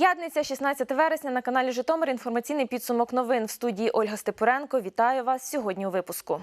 П'ятниця, 16 вересня на каналі Житомир. Інформаційний підсумок новин в студії Ольга Степуренко. Вітаю вас сьогодні у випуску.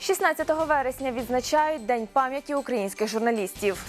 16 вересня відзначають День пам'яті українських журналістів.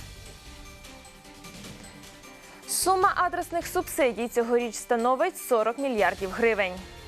Сума адресних субсидій цьогоріч становить 40 мільярдів гривень. –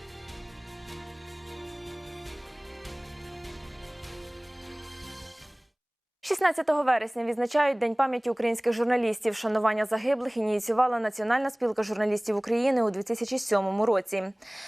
16 вересня відзначають День пам'яті українських журналістів. Шанування загиблих ініціювала Національна спілка журналістів України у 2007 році.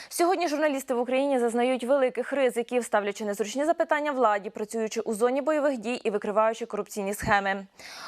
Сьогодні журналісти в Україні зазнають великих ризиків, ставлячи незручні запитання владі, працюючи у зоні бойових дій і викриваючи корупційні схеми.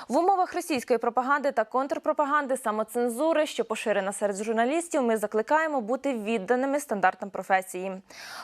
В умовах російської пропаганди та контрпропаганди, самоцензури, що поширена серед журналістів, ми закликаємо бути відданими стандартам професії.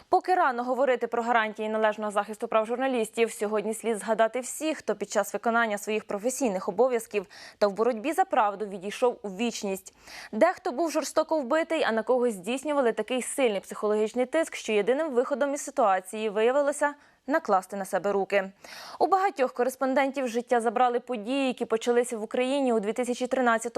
Поки рано говорити про гарантії належного захисту прав журналістів, сьогодні слід згадати всіх, хто під час виконання своїх професійних обов'язків та в боротьбі за правду відійшов у вічність. Дехто був жорстоко вбитий, а на когось здійснювали такий сильний психологічний тиск, що єдиним виходом із ситуації виявилося накласти на себе руки. У багатьох кореспондентів життя забрали події, які почалися в Україні у 2013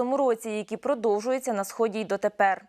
році, які продовжуються на сході й дотепер.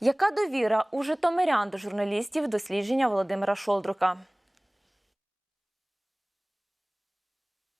Яка довіра у житомирян до журналістів дослідження Володимира Шолдрука?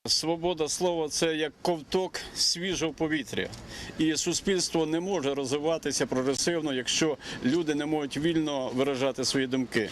Свобода слова це як ковток свіжого повітря, і суспільство не може розвиватися прогресивно, якщо люди не можуть вільно виражати свої думки.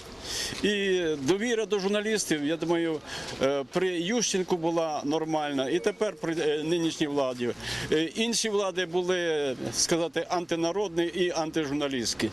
І довіра до журналістів, я думаю, е, при Ющенку була нормальна, і тепер при е, нинішній владі. Е, Інші влади були сказати антинародні і антижурналістські.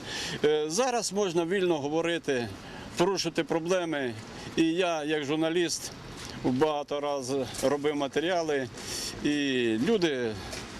Зараз можна вільно говорити, порушити проблеми. І я, як журналіст, багато разів робив матеріали, і люди.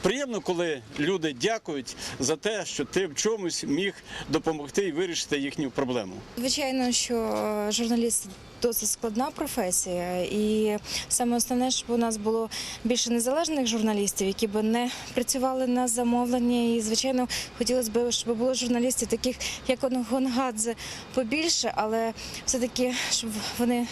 Приємно, коли люди дякують за те, що ти в чомусь міг допомогти і вирішити їхню проблему. Звичайно, що е, журналіст досить складна професія, і саме основне, щоб у нас було більше незалежних журналістів, які б не працювали на замовлення. І звичайно, хотілося б, щоб було журналістів, таких як Гонгадзе, побільше, але все-таки щоб вони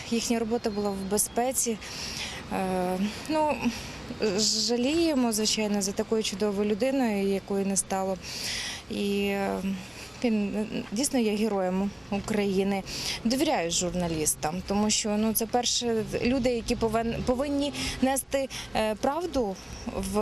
їхня робота була в безпеці. Е, Ну, жаліємо, звичайно, за такою чудовою людиною, якої не стало. І е, він дійсно є героєм України. Довіряю журналістам, тому що ну це перше люди, які повин- повинні нести е, правду в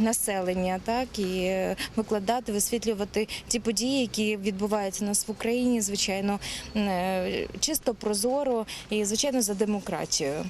населення, так і викладати, висвітлювати ті події, які відбуваються у нас в Україні, звичайно, е, чисто прозоро і звичайно за демократію.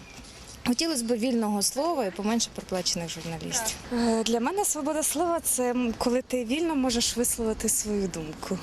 Хотілося б вільного слова і поменше проплачених журналістів. Е, Для мене свобода слова це коли ти вільно можеш висловити свою думку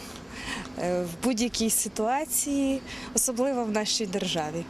е, в будь-якій ситуації, особливо в нашій державі.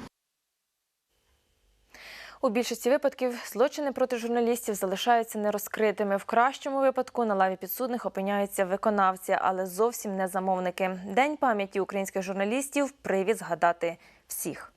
У більшості випадків злочини проти журналістів залишаються нерозкритими. В кращому випадку на лаві підсудних опиняються виконавці, але зовсім не замовники. День пам'яті українських журналістів привід згадати всіх.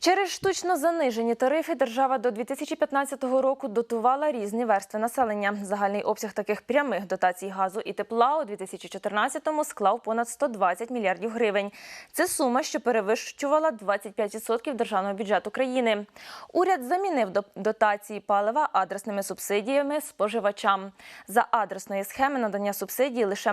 Через штучно занижені тарифи держава до 2015 року дотувала різні верстви населення. Загальний обсяг таких прямих дотацій газу і тепла у 2014-му склав понад 120 мільярдів гривень. Це сума, що перевищувала 25% державного бюджету країни. Уряд замінив до- дотації палива адресними субсидіями споживачам. За адресної схеми надання субсидій лише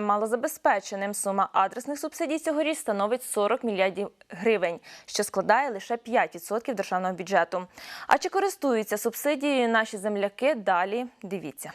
малозабезпеченим. Сума адресних субсидій цьогоріч становить 40 мільярдів гривень, що складає лише 5% державного бюджету. А чи користуються субсидією наші земляки? Далі дивіться.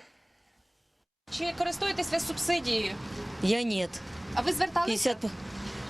Чи користуєтесь ви субсидією? Я нет. А ви зверталися? 50,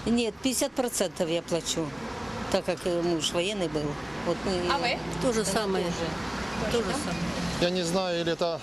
нет, 50 процентов я плачу, так как э, муж военный был. Вот мы А вы? То же самое. То же самое. Я не знаю, или это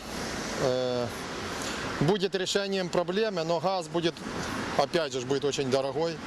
э, будет решением проблемы, но газ будет, опять же, будет очень дорогой.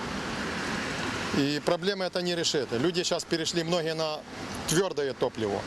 И проблемы это не решит. Люди сейчас перешли многие на твердое топливо.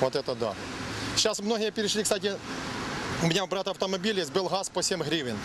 Вот это да. Сейчас многие перешли, кстати, у меня у брата автомобиль есть, был газ по 7 гривен.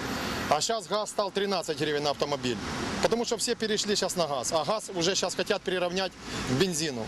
А сейчас газ стал 13 гривен на автомобиль. Потому что все перешли сейчас на газ. А газ уже сейчас хотят приравнять к бензину.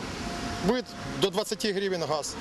Будет до 20 гривен газ.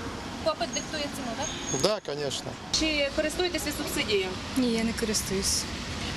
Попит диктує ціну, так? Да, конечно. Чи користуєтесь ви субсидією? Ні, я не користуюсь.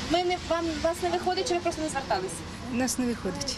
Ми не вам вас не виходить, чи ви просто не зверталися? У нас не виходить.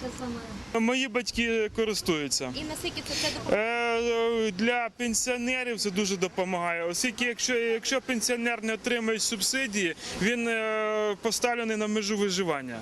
Мої батьки користуються. І наскільки це це допомагає? Е, Для пенсіонерів це дуже допомагає, оскільки якщо, якщо пенсіонер не отримує субсидії, він е, поставлений на межу виживання.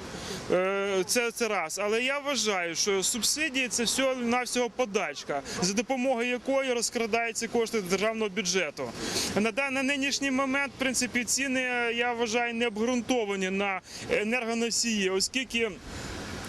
Е, Це, це раз. Але я вважаю, що субсидії це всього навсього подачка, за допомогою якої розкрадаються кошти державного бюджету. На, на нинішній момент, в принципі, ціни я вважаю не обґрунтовані на енергоносії, оскільки.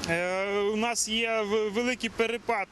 Е, У нас є великий перепад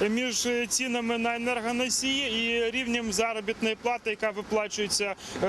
між цінами на енергоносії і рівнем заробітної плати, яка виплачується е,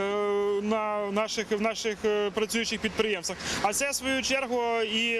на наших в наших е, працюючих підприємствах. А це в свою чергу і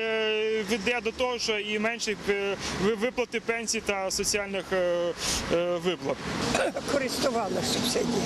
веде до того, що і менші виплати пенсій та соціальних виплат. користувалася субсидією.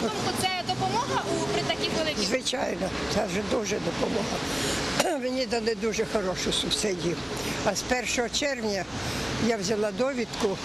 Думку, це допомога у при таких великих? Звичайно, це вже дуже допомога. Мені дали дуже хорошу субсидію. А з 1 червня я взяла довідку,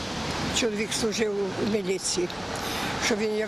чоловік служив у міліції, що він є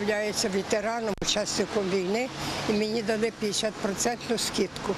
ветераном, учасником війни, і мені дали 50% скидку.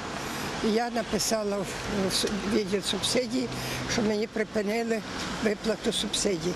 Я написала в відділ субсидій, що мені припинили виплату субсидій.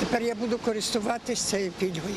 Тепер я буду користуватися цією пільгою.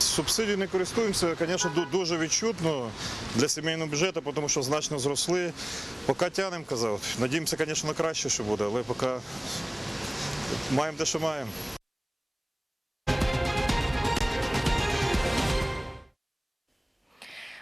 Субсидії не користуємося, звісно, дуже відчутно для сімейного бюджету, тому що значно зросли. Поки тянемо, казав. Надіємося, звісно, на краще, що буде, але поки маємо те, що маємо.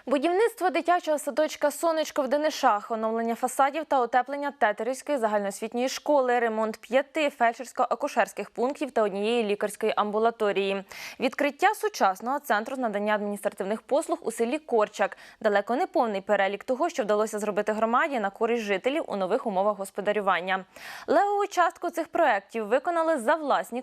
Будівництво дитячого садочка Сонечко в Денишах, оновлення фасадів та утеплення Тетерівської загальноосвітньої школи, ремонт п'яти фельдшерсько-акушерських пунктів та однієї лікарської амбулаторії, відкриття сучасного центру з надання адміністративних послуг у селі Корчак. Далеко не повний перелік того, що вдалося зробити громаді на користь жителів у нових умовах господарювання. Левову частку цих проєктів виконали за власні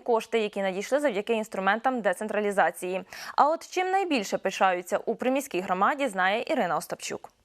кошти, які надійшли завдяки інструментам децентралізації. А от чим найбільше пишаються у приміській громаді, знає Ірина Остапчук.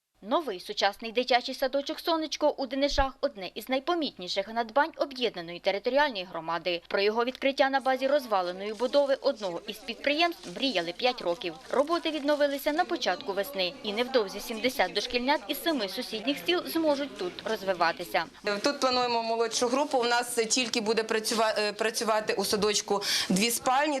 Новий сучасний дитячий садочок «Сонечко» у Денишах – одне із найпомітніших надбань об'єднаної територіальної громади. Про його відкриття на базі розваленої будови одного із підприємств мріяли 5 років. Роботи відновилися на початку весни, і невдовзі 70 дошкільнят із семи сусідніх сіл зможуть тут розвиватися. Тут плануємо молодшу групу. У нас тільки буде працюва- працювати у садочку дві спальні,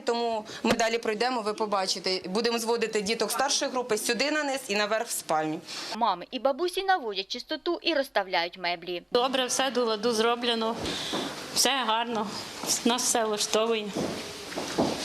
тому ми далі пройдемо, ви побачите. Будемо зводити діток старшої групи сюди на низ і наверх в спальню. Мами і бабусі наводять чистоту і розставляють меблі. Добре, все до ладу зроблено, все гарно, нас все влаштовує.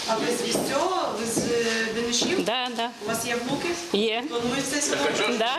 А ви з цього? Ви з Денишів? Да, да. У вас є внуки? Є. Плануєте сюди? Да,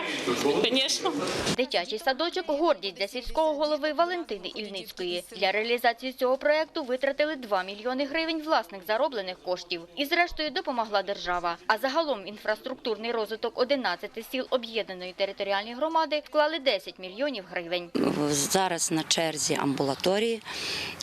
звісно. Дитячий садочок – гордість для сільського голови Валентини Ільницької. Для реалізації цього проекту витратили 2 мільйони гривень власних зароблених коштів. І зрештою допомогла держава. А загалом інфраструктурний розвиток 11 сіл об'єднаної територіальної громади вклали 10 мільйонів гривень. Зараз на черзі амбулаторії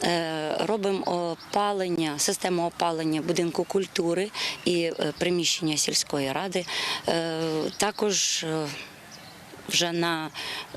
Е, робимо опалення, систему опалення будинку культури і е, приміщення сільської ради. Е, Також е, вже на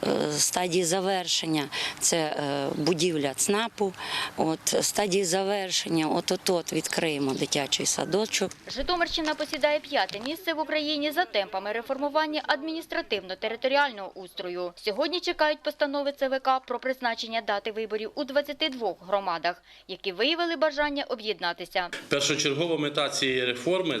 е, стадії завершення це е, будівля ЦНАПу. От стадії завершення, от-от-от відкриємо дитячий садочок. Житомирщина посідає п'яте місце в Україні за темпами реформування адміністративно-територіального устрою. Сьогодні чекають постанови ЦВК про призначення дати виборів у 22 громадах, які виявили бажання об'єднатися. Першочергова мета цієї реформи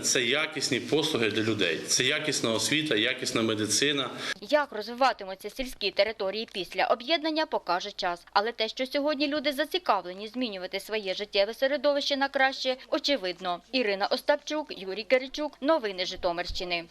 це якісні послуги для людей. Це якісна освіта, якісна медицина. Як розвиватимуться сільські території після об'єднання, покаже час. Але те, що сьогодні люди зацікавлені змінювати своє життєве середовище на краще, очевидно. Ірина Остапчук, Юрій Киричук. Новини Житомирщини.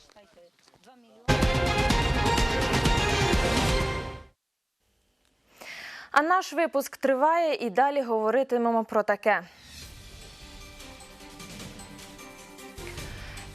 А наш випуск триває і далі говоритимемо про таке.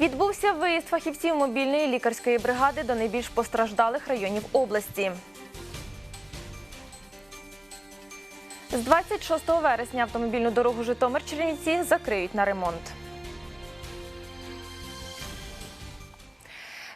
Відбувся виїзд фахівців мобільної лікарської бригади до найбільш постраждалих районів області. З 26 вересня автомобільну дорогу Житомир-Чернівці закриють на ремонт.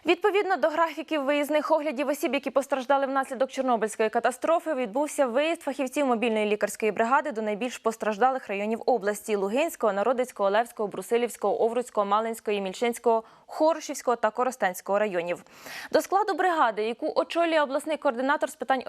Відповідно до графіків виїзних оглядів осіб, які постраждали внаслідок Чорнобильської катастрофи, відбувся виїзд фахівців мобільної лікарської бригади до найбільш постраждалих районів області Лугинського, Народицького, Левського, Брусилівського, Овруцького, Малинського, Мільчинського, Хорошівського та Коростенського районів. До складу бригади, яку очолює обласний координатор з питань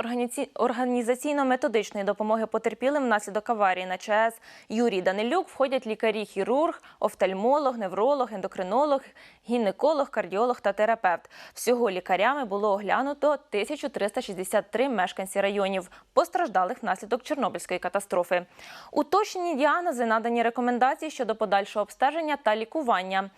організаційно-методичної допомоги потерпілим внаслідок аварії на ЧАЕС Юрій Данилюк, входять лікарі-хірург, офтальмолог, невролог, ендокринолог, гінеколог, кардіолог та терапевт. Всього лікарями було оглянуто 1363 мешканці районів, постраждалих внаслідок Чорнобильської катастрофи. Уточнені діагнози, надані рекомендації щодо подальшого обстеження та лікування.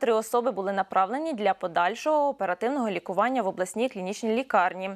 263 особи були направлені для подальшого оперативного лікування в обласній клінічній лікарні.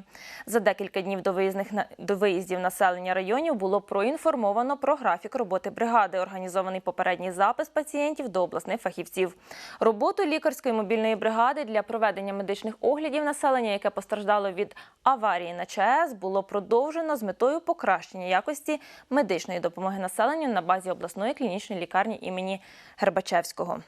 За декілька днів до виїзних до виїздів населення районів було проінформовано про графік роботи бригади, організований попередній запис пацієнтів до обласних фахівців. Роботу лікарської мобільної бригади для проведення медичних оглядів населення, яке постраждало від аварії на ЧАЕС, було продовжено з метою покращення якості медичної допомоги населенню на базі обласної клінічної лікарні імені Гербачевського.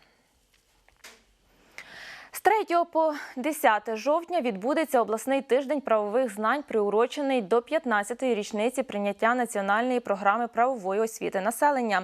З 3 по 10 жовтня відбудеться обласний тиждень правових знань, приурочений до 15-ї річниці прийняття національної програми правової освіти населення.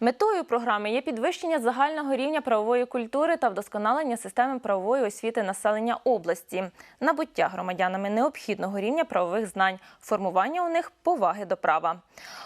Метою програми є підвищення загального рівня правової культури та вдосконалення системи правової освіти населення області, набуття громадянами необхідного рівня правових знань, формування у них поваги до права.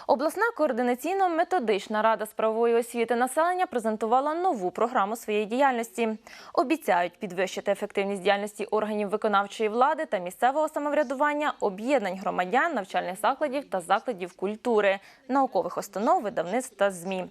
Обласна координаційно-методична рада з правової освіти населення презентувала нову програму своєї діяльності. Обіцяють підвищити ефективність діяльності органів виконавчої влади та місцевого самоврядування, об'єднань громадян, навчальних закладів та закладів культури, наукових установ, видавництв та ЗМІ.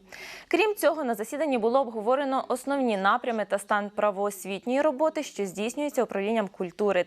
Крім цього, на засіданні було обговорено основні напрями та стан правоосвітньої роботи, що здійснюється управлінням культури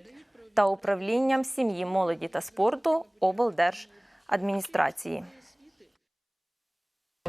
та управлінням сім'ї, молоді та спорту облдержадміністрації.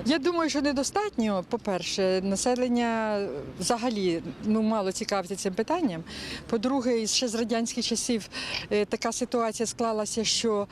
Я думаю, що недостатньо. По-перше, населення взагалі ну мало цікавиться цим питанням. По-друге, ще з радянських часів е, така ситуація склалася, що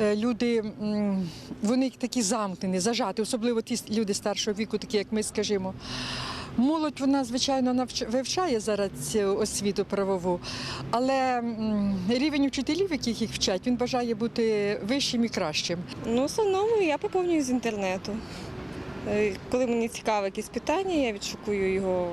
е, люди вони такі замкнені, зажаті, особливо ті люди старшого віку, такі як ми, скажімо. Молодь вона звичайно вивчає зараз цю освіту правову, але рівень учителів, яких їх вчать, він бажає бути вищим і кращим. Ну, в основному я поповнюю з інтернету. Е, Коли мені цікаве якісь питання, я відшукую його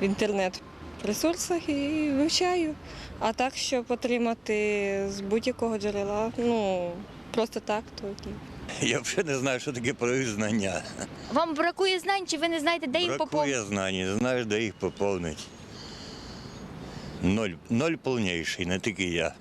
в інтернет-ресурсах і вивчаю. А так, щоб отримати з будь-якого джерела, ну просто так, то ні. Я взагалі не знаю, що таке правові знання. Вам бракує знань, чи ви не знаєте, де їх поповнити? Бракує знань, не знаю, де їх поповнити. Ноль, ноль повніший, не тільки я.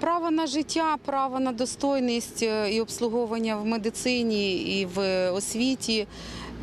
Право на життя, право на достойність е, і обслуговування в медицині і в освіті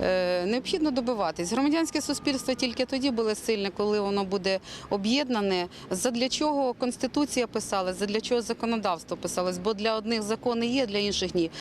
е, необхідно добиватись. Громадянське суспільство тільки тоді буде сильне, коли воно буде об'єднане. Задля чого Конституція писалась, задля чого законодавство писалось, бо для одних закони є, для інших ні.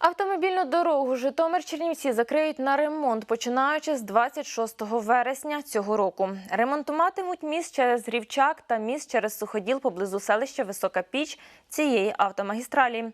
Автомобільну дорогу Житомир-Чернівці закриють на ремонт, починаючи з 26 вересня цього року. Ремонтуватимуть міст через Рівчак та міст через Суходіл поблизу селища Висока Піч цієї автомагістралі.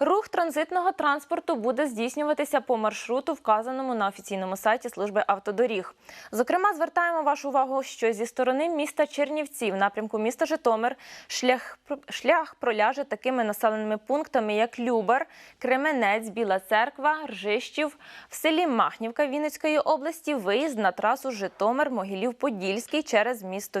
Рух транзитного транспорту буде здійснюватися по маршруту, вказаному на офіційному сайті служби автодоріг. Зокрема, звертаємо вашу увагу, що зі сторони міста Чернівці в напрямку міста Житомир шлях, шлях проляже такими населеними пунктами, як Любар, Кременець, Біла Церква, Ржищів. В селі Махнівка Вінницької області виїзд на трасу Житомир, Могилів-Подільський через місто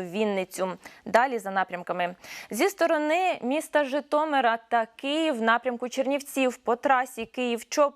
Вінницю. Далі за напрямками. Зі сторони міста Житомира та Київ в напрямку Чернівців по трасі Київ-Чоп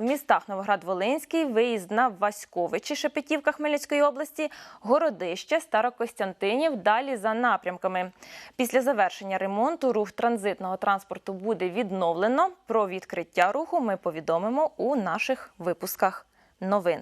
в містах Новоград-Волинський, виїзд на Васьковичі, Шепетівка Хмельницької області, Городище, Старокостянтинів, далі за напрямками. Після завершення ремонту рух транзитного транспорту буде відновлено. Про відкриття руху ми повідомимо у наших випусках новин.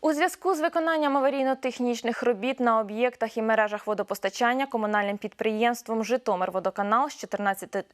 У зв'язку з виконанням аварійно-технічних робіт на об'єктах і мережах водопостачання комунальним підприємством Житомирводоканал з 14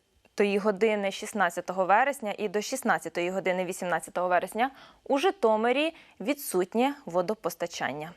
години 16 вересня і до 16 години 18 вересня у Житомирі відсутнє водопостачання.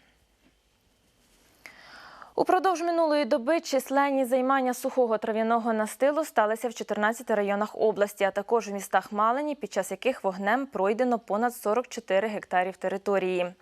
Упродовж минулої доби численні займання сухого трав'яного настилу сталися в 14 районах області, а також у містах Малині, під час яких вогнем пройдено понад 44 гектарів території.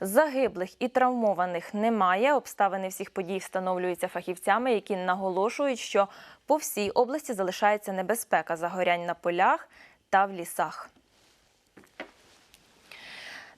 Загиблих і травмованих немає. Обставини всіх подій встановлюються фахівцями, які наголошують, що по всій області залишається небезпека загорянь на полях та в лісах.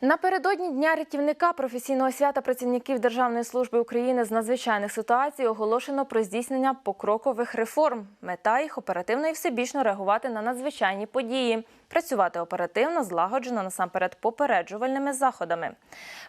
Напередодні Дня рятівника професійного свята працівників Державної служби України з надзвичайних ситуацій оголошено про здійснення покрокових реформ. Мета їх оперативно і всебічно реагувати на надзвичайні події, працювати оперативно, злагоджено насамперед попереджувальними заходами.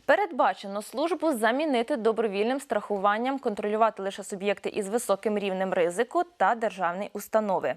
Передбачено службу замінити добровільним страхуванням, контролювати лише суб'єкти із високим рівнем ризику та державні установи.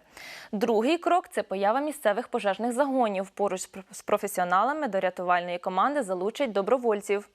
Другий крок це поява місцевих пожежних загонів. Поруч з професіоналами до рятувальної команди залучать добровольців.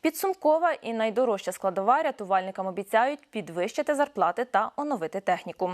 Підсумкова і найдорожча складова рятувальникам обіцяють підвищити зарплати та оновити техніку.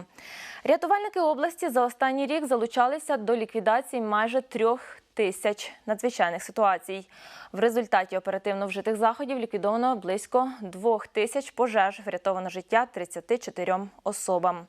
Рятувальники області за останній рік залучалися до ліквідації майже трьох тисяч надзвичайних ситуацій. В результаті оперативно вжитих заходів ліквідовано близько двох тисяч пожеж, врятовано життя 34 особам.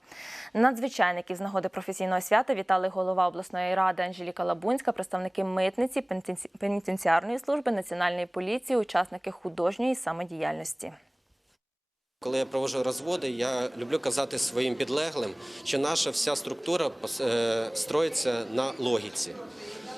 Надзвичайників з нагоди професійного свята вітали голова обласної ради Анжеліка Лабунська, представники митниці, пенітенціарної служби, національної поліції, учасники художньої самодіяльності. Коли я проводжу розводи, я люблю казати своїм підлеглим, що наша вся структура е, строїться на логіці.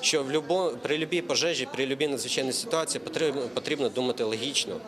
Що в любо, при будь-якій пожежі, при будь-якій надзвичайній ситуації потрібно, потрібно думати логічно.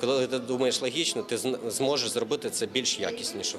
Коли ти думаєш логічно, ти зможеш зробити це більш якісніше.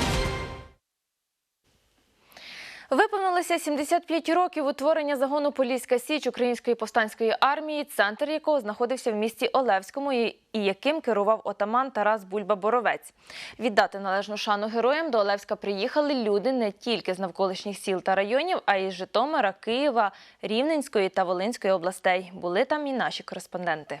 Виповнилося 75 років утворення загону Поліська Січ Української повстанської армії, центр якого знаходився в місті Олевському і яким керував отаман Тарас Бульба-Боровець. Віддати належну шану героям до Олевська приїхали люди не тільки з навколишніх сіл та районів, а й з Житомира, Києва, Рівненської та Волинської областей. Були там і наші кореспонденти.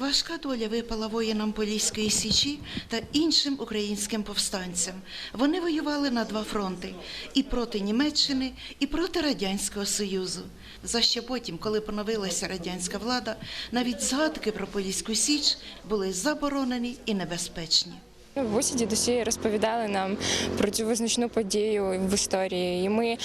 Важка доля випала воїнам Поліської січі та іншим українським повстанцям. Вони воювали на два фронти і проти Німеччини, і проти Радянського Союзу. За що потім, коли поновилася радянська влада, навіть згадки про Поліську Січ були заборонені і небезпечні. Бабусі дідусі розповідали нам про цю визначну подію в історії, і ми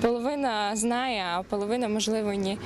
половина знає, а половина можливо ні.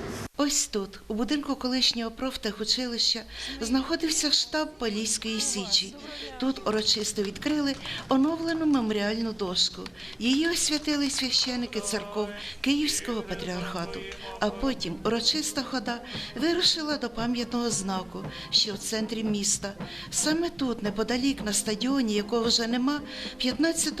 Ось тут, у будинку колишнього профтехучилища, знаходився штаб Поліської Січі. Тут урочисто відкрили оновлену меморіальну дошку. Її освятили священики церков Київського патріархату. А потім урочиста хода вирушила до пам'ятного знаку, що в центрі міста. Саме тут, неподалік на стадіоні, якого вже нема, 15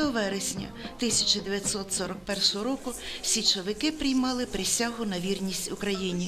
вересня 1941 року січовики приймали присягу на вірність Україні.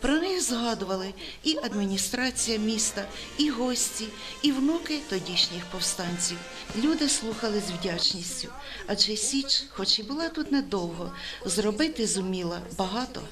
Про них згадували і адміністрація міста, і гості, і внуки тодішніх повстанців. Люди слухали з вдячністю, адже Січ, хоч і була тут недовго, зробити зуміла багато.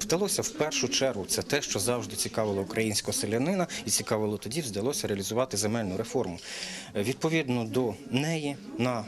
Вдалося в першу чергу це те, що завжди цікавило українського селянина, і цікавило тоді, вдалося реалізувати земельну реформу. Е, Відповідно до неї на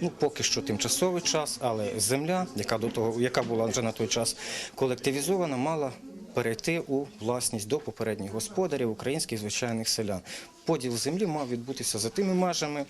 ну поки що тимчасовий час, але земля, яка до того, яка була вже на той час колективізована, мала. Перейти у власність до попередніх господарів українських звичайних селян. Поділ землі мав відбутися за тими межами,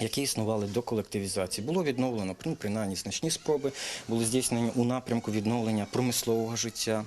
які існували до колективізації. Було відновлено ну, принаймні значні спроби, були здійснені у напрямку відновлення промислового життя,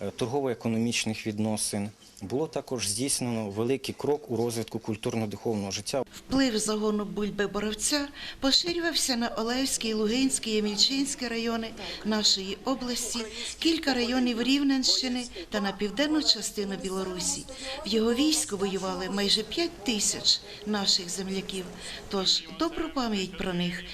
е, торгово-економічних відносин. Було також здійснено великий крок у розвитку культурно-духовного життя. Вплив загону бульби боровця поширювався на Олевський, Лугинський і Мільчинський райони нашої області, кілька районів Рівненщини та на південну частину Білорусі. В його війську воювали майже 5 тисяч наших земляків. Тож добру пам'ять про них,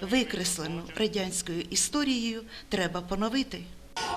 викреслену радянською історією, треба поновити.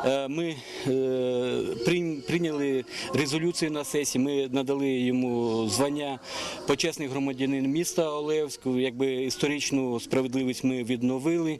Е, Ми е, прийняли резолюцію на сесії. Ми надали йому звання почесний громадянин міста Олевську. Якби історичну справедливість ми відновили.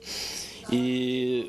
І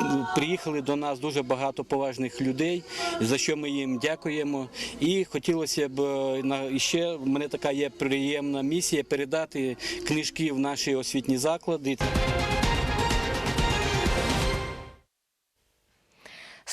е, приїхали до нас дуже багато поважних людей, за що ми їм дякуємо. І хотілося б е, ще в мене така є приємна місія передати книжки в наші освітні заклади.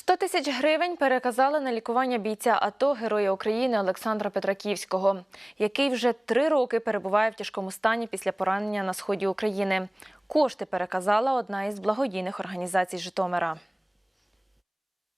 100 тисяч гривень переказали на лікування бійця АТО Героя України Олександра Петраківського, який вже три роки перебуває в тяжкому стані після поранення на сході України. Кошти переказала одна із благодійних організацій Житомира.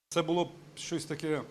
Це було щось таке,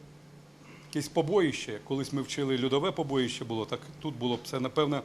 якесь побоїще. Колись ми вчили льодове побоїще було, так тут було б це, напевне,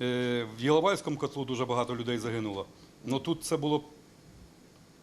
е, в Єловайському котлу дуже багато людей загинуло. Ну тут це було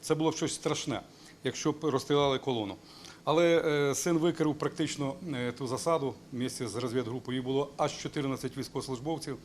Це було щось страшне, якщо б розстріляли колону. Але е, син викрив практично е, ту засаду місці з розвідгрупою. Їх було аж 14 військовослужбовців.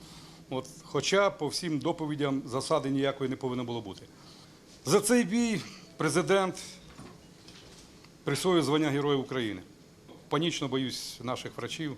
Хоча по всім доповідям засади ніякої не повинно було бути. За цей бій президент присвоїв звання Героя України. Панічно боюсь наших врачів.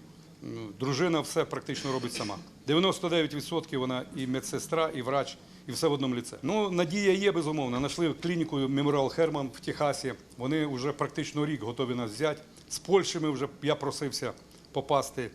Дружина все практично робить сама. 99% вона і медсестра, і врач, і все в одному ліце. Ну, надія є, безумовно. Знайшли клініку Меморіал Херман в Техасі. Вони вже практично рік готові нас взяти. З Польщі ми вже я просився попасти,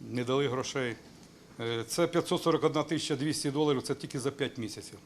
не дали грошей. Е, Це 541 тисяча 200 доларів, це тільки за 5 місяців.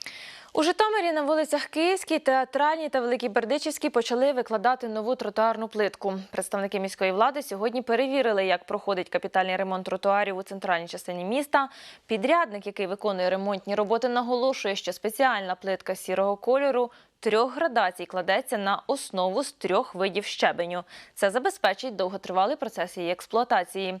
У Житомирі на вулицях Київській, Театральній та Великій Бердичівській почали викладати нову тротуарну плитку. Представники міської влади сьогодні перевірили, як проходить капітальний ремонт тротуарів у центральній частині міста. Підрядник, який виконує ремонтні роботи, наголошує, що спеціальна плитка сірого кольору трьох градацій кладеться на основу з трьох видів щебеню. Це забезпечить довготривалий процес її експлуатації.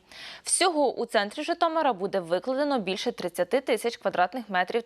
Всього у центрі Житомира буде викладено більше 30 тисяч квадратних метрів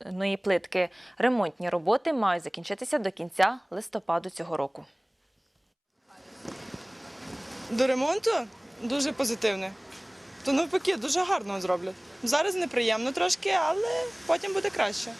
тротуарної плитки. Ремонтні роботи мають закінчитися до кінця листопаду цього року. До ремонту дуже позитивне. То навпаки, дуже гарно зроблять. Зараз неприємно трошки, але потім буде краще.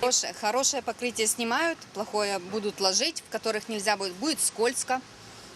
Хорошее, хорошее покрытие снимают, плохое будут ложить, в которых нельзя будет. Будет скользко.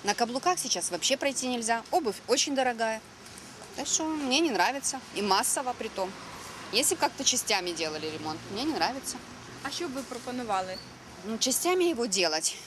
На каблуках сейчас вообще пройти нельзя. Обувь очень дорогая. Так что мне не нравится. И массово при том. Если бы как-то частями делали ремонт, мне не нравится. А що б ви пропонували? Ну, частями его делать.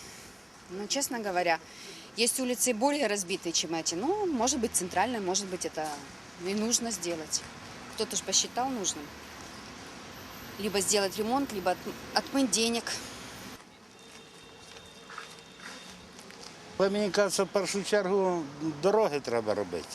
Ну, честно говоря, есть улицы более разбитые, чем эти. Ну, может быть, центральная, может быть, это и нужно сделать. Кто-то же посчитал нужным. Либо сделать ремонт, либо от- отмыть денег. Але мені кажеться, в першу чергу дороги треба робити.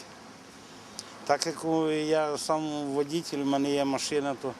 Так як я сам водитель, в мене є машина, то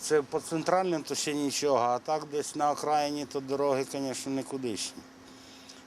це по центральним то ще нічого, а так десь на окраїні то дороги, звісно, никудишні.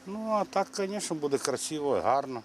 Ну, а так, звісно, буде красиво і гарно.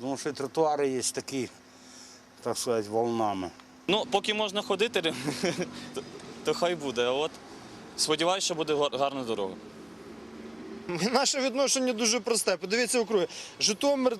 Тому що і тротуари є такі, так сказати, волнами. Ну, поки можна ходити, то, то хай буде. А от сподіваюся, що буде гарна дорога. Наше відношення дуже просте. Подивіться округи. Житомир.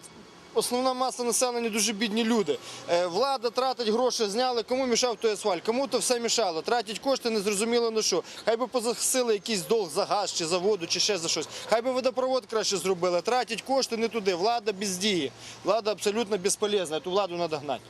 Основна маса населення дуже бідні люди. Е, Влада тратить гроші, зняли, кому мішав той асфальт, кому то все мішало. Тратять кошти, незрозуміло на що. Хай би позасили якийсь долг за газ чи за воду, чи ще за щось. Хай би водопровод краще зробили. Тратять кошти не туди. Влада бездіє. Влада абсолютно безполезна. Ту владу треба гнати.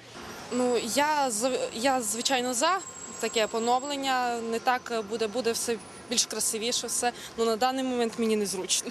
Ну я я звичайно за таке поновлення. Не так буде, буде все більш красивіше. Все ну на даний момент мені незручно.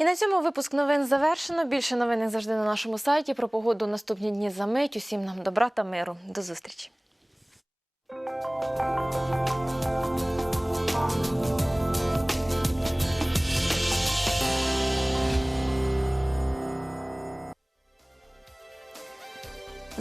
І на цьому випуск новин завершено. Більше новин завжди на нашому сайті. Про погоду наступні дні за мить. Усім нам добра та миру. До зустрічі.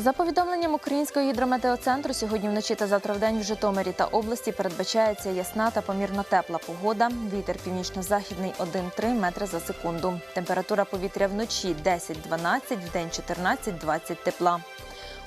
За повідомленням Українського гідрометеоцентру, сьогодні вночі та завтра в день в Житомирі та області передбачається ясна та помірно тепла погода. Вітер північно-західний 1-3 метри за секунду. Температура повітря вночі 10-12, в день 14-20 тепла.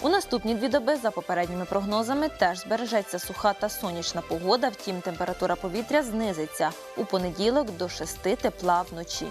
У наступні дві доби, за попередніми прогнозами, теж збережеться суха та сонячна погода. Втім, температура повітря знизиться у понеділок до 6 тепла вночі.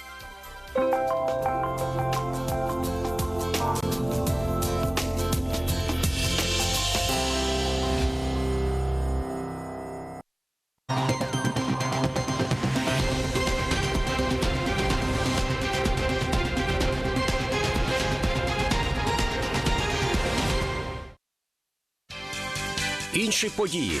Інші події.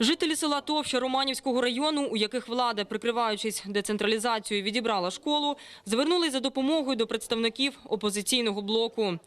Жителі села Товща Романівського району, у яких влада, прикриваючись децентралізацією, відібрала школу, звернулись за допомогою до представників опозиційного блоку.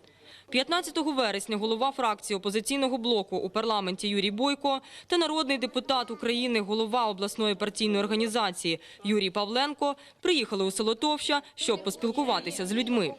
15 вересня голова фракції опозиційного блоку у парламенті Юрій Бойко та народний депутат України, голова обласної партійної організації Юрій Павленко приїхали у село Товща, щоб поспілкуватися з людьми.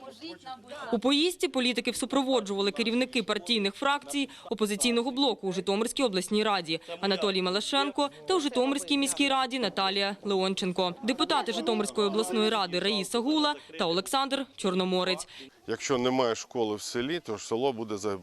У поїздці політиків супроводжували керівники партійних фракцій опозиційного блоку у Житомирській обласній раді Анатолій Малашенко та у Житомирській міській раді Наталія Леонченко, депутати Житомирської обласної ради Раїса Гула та Олександр Чорноморець. Якщо немає школи в селі, то село буде, за...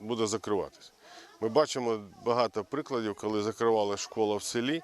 буде закриватися. Ми бачимо багато прикладів, коли закривала школа в селі,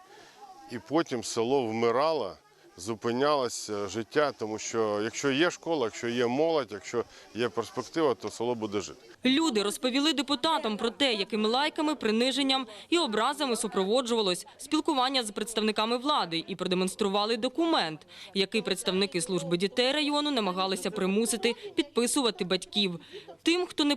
і потім село вмирало, зупинялося життя, тому що якщо є школа, якщо є молодь, якщо є перспектива, то село буде жити. Люди розповіли депутатам про те, якими лайками, приниженням і образами супроводжувалось спілкування з представниками влади і продемонстрували документ, який представники служби дітей району намагалися примусити підписувати батьків. Тим, хто не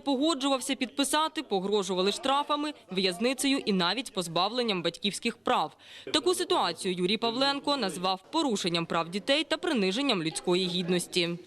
погоджувався підписати, погрожували штрафами, в'язницею і навіть позбавленням батьківських прав. Таку ситуацію Юрій Павленко назвав порушенням прав дітей та приниженням людської гідності.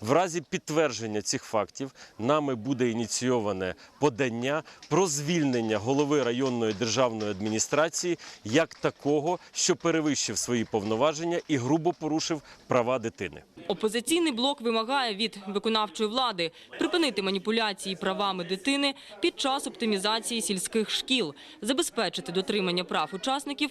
В разі підтвердження цих фактів нами буде ініційоване подання про звільнення голови районної державної адміністрації як такого, що перевищив свої повноваження і грубо порушив права дитини. Опозиційний блок вимагає від виконавчої влади припинити маніпуляції правами дитини під час оптимізації сільських шкіл, забезпечити дотримання прав учасників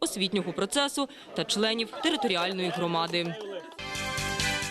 освітнього процесу та членів територіальної громади.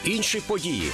Інші події.